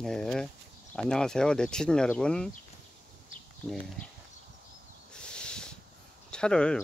네, 안녕하세요. 네티즌 여러분. 네. 차를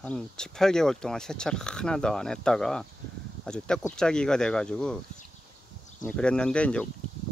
한 7, 8개월 동안 세차를 하나도 안 했다가 아주 때꼽자기가 돼가지고 예, 그랬는데 이제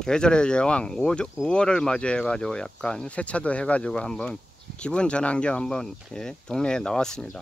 계절의 여왕 5, 5월을 맞이해가지고 약간 세차도 해가지고 한번 기분 전환 겸 한번 예, 동네에 나왔습니다.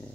예.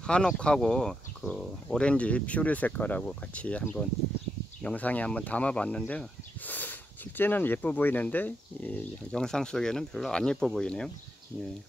한옥하고 그 오렌지 퓨리 색깔하고 같이 한번 영상에 한번 담아봤는데요. 실제는 예뻐 보이는데 이 영상 속에는 별로 안 예뻐 보이네요. 예.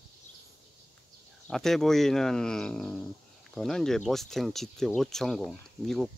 앞에 보이는 거는 이제 머스탱 GT 5천공 미국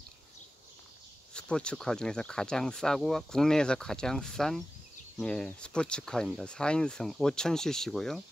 스포츠카 중에서 가장 싸고 국내에서 가장 싼 예, 스포츠카입니다. 4인승 5000cc고요.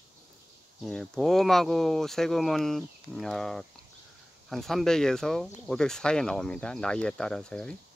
예, 보험하고 세금은 약한 300에서 500 사이에 나옵니다. 나이에 따라서요.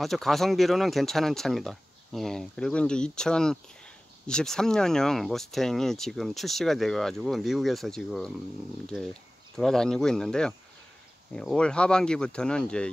아주 가성비로는 괜찮은 차입니다. 예, 그리고 이제 2023년형 머스탱이 지금 출시가 되어가지고 미국에서 지금 이제 돌아다니고 있는데요. 예, 올 하반기부터는 이제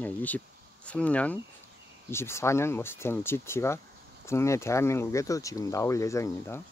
2023년, 24년 머스탱 GT가 국내 대한민국에도 지금 나올 예정입니다.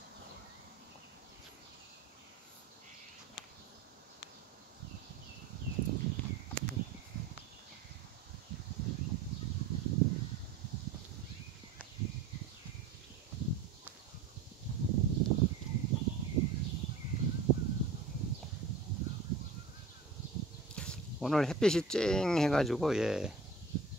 오늘 햇빛이 쨍 해가지고 예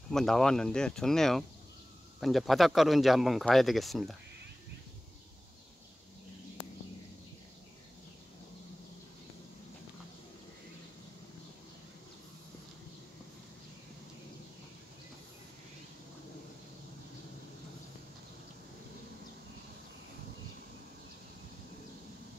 한번 나왔는데 좋네요. 이제 바닷가로 이제 한번 가야 되겠습니다.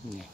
네.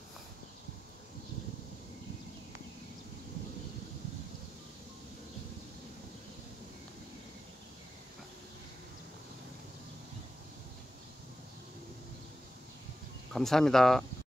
감사합니다.